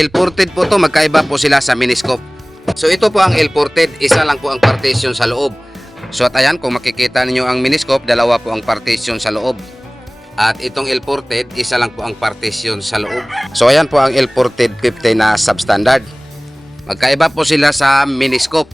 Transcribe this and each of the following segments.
L-ported po to, magkaiba po sila sa miniscope. So ito po ang L-ported, isa lang po ang partition sa loob. So at ayan, kung makikita ninyo ang miniscope, dalawa po ang partition sa loob. At itong L-ported, isa lang po ang partition sa loob. So ayan po ang L-ported 50 na substandard. Magkaiba po sila sa miniscope.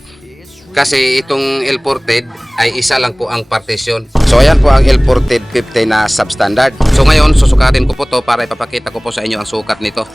Kasi itong L-ported ay isa lang po ang partition. So ayan po ang L-ported 50 na substandard. So ngayon susukatin ko po to para ipapakita ko po sa inyo ang sukat nito.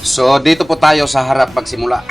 So dito po tayo sa harap magsimula.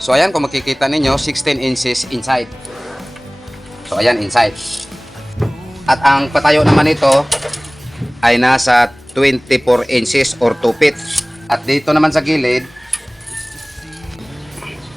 So ayan kung makikita ninyo 16 inches inside. So ayan inside. At ang patayo naman nito ay nasa 24 inches or 2 feet. At dito naman sa gilid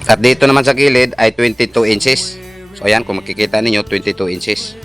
at dito naman sa gilid ay 22 inches. So ayan kung makikita ninyo 22 inches.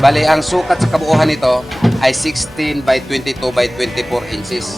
Bali ang sukat sa kabuuhan nito ay 16 by 22 by 24 inches.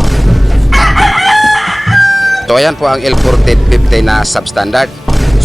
So ayan po ang L450 na substandard.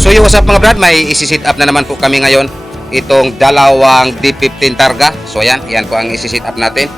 So yung up mga brad, may isi-sit up na naman po kami ngayon itong dalawang D15 targa. So ayan, yan po ang isi-sit up natin.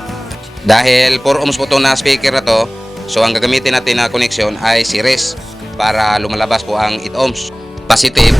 Dahil 4 ohms po itong na speaker na to, so ang gagamitin natin na connection ay series para lumalabas po ang 8 ohms. Positive,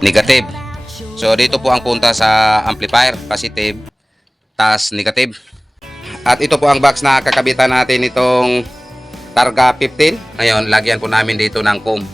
negative. So dito po ang punta sa amplifier, positive, tas negative. At ito po ang box na kakabitan natin itong Targa 15. Ngayon, lagyan po namin dito ng comb.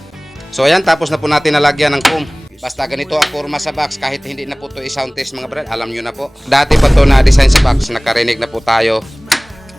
So ayan, tapos na po natin nalagyan ng comb. Basta ganito ang forma sa box kahit hindi na po ito i-sound test mga brad, alam nyo na po. Dati pa to na design sa box, nakarinig na po tayo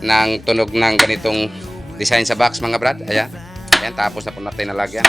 ng tunog ng ganitong design sa box mga brad. Ayan, ayan tapos na po natin nalagyan.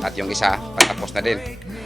At yung isa, patapos na din.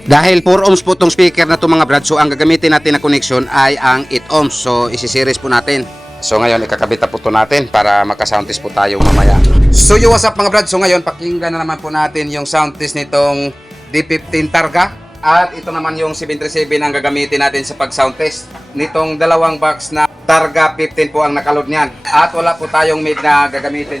Dahil 4 ohms po itong speaker na to mga brad, so ang gagamitin natin na connection ay ang 8 ohms. So isi-series po natin. So ngayon, ikakabit na po ito natin para maka-sound test po tayo mamaya. So yo, what's up mga brad? So ngayon, pakinggan na naman po natin yung sound test nitong D15 Targa. At ito naman yung 737 ang gagamitin natin sa pag-sound test. Nitong dalawang box na Targa 15 po ang nakalod niyan. At wala po tayong mid na gagamitin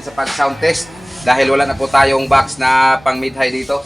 sa pag-sound test. Dahil wala na po tayong box na pang mid-high dito.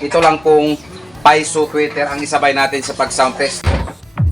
Ito lang pong Paiso tweeter ang isabay natin sa pag-sound test.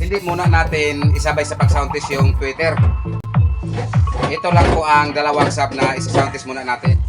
Hindi muna natin isabay sa pag-sound test yung tweeter. Ito lang po ang dalawang sub na isa-sound test muna natin.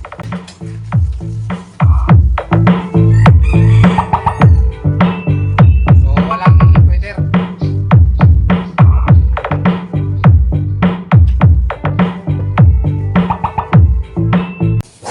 So, walang tweeter.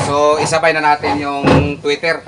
So, isabay na natin yung Twitter.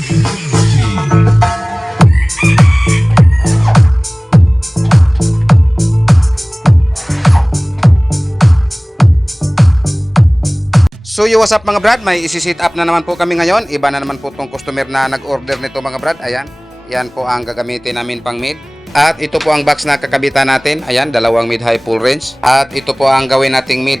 So yo, what's up mga brad? May isi-sit up na naman po kami ngayon. Iba na naman po tong customer na nag-order nito mga brad. Ayan. Yan po ang gagamitin namin pang mid. At ito po ang box na kakabitan natin. Ayan, dalawang mid-high full range. At ito po ang gawin nating mid.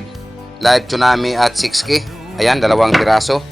Live Tsunami at 6K. Ayan, dalawang piraso.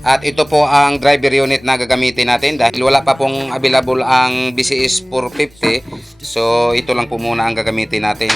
At ito po ang driver unit na gagamitin natin dahil wala pa pong available ang BCS 450. So ito lang po muna ang gagamitin natin.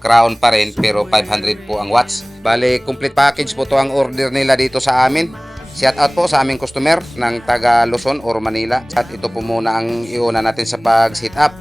Crown pa rin pero 500 po ang watts. Bale, complete package po to ang order nila dito sa amin. Shout out po sa aming customer ng taga Luzon or Manila. At ito po muna ang iuna natin sa pag-sit up.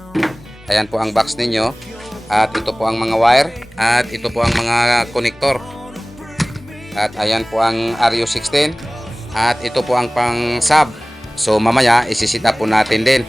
Ayan po ang box ninyo. At ito po ang mga wire. At ito po ang mga connector. At ayan po ang RU16. At ito po ang pang sub. So mamaya isi-sit up po natin din.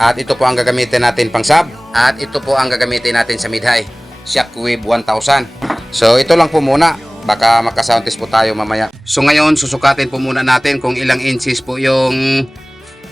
At ito po ang gagamitin natin pang sub. At ito po ang gagamitin natin sa mid-high. Shockwave 1000. So ito lang po muna. Baka makasound test po tayo mamaya. So ngayon susukatin po muna natin kung ilang inches po yung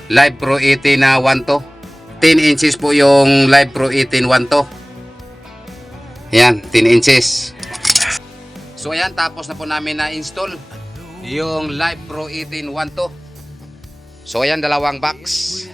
Live Pro 18 na 1 to. 10 inches po yung Live Pro 18 1 to. Ayan, 10 inches. So ayan, tapos na po namin na-install yung Live Pro 18 1 to. So ayan, dalawang box.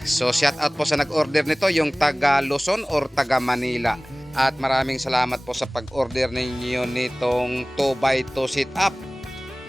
So shout out po sa nag-order nito, yung taga Luzon or taga Manila. At maraming salamat po sa pag-order ninyo nitong 2x2 sit up.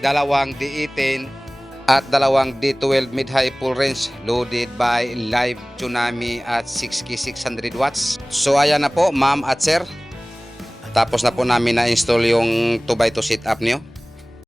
Dalawang D18 at dalawang D12 mid-high full range loaded by Live Tsunami at 6K 600 watts. So ayan na po, ma'am at sir. Tapos na po namin na-install yung 2x2 sit up niyo.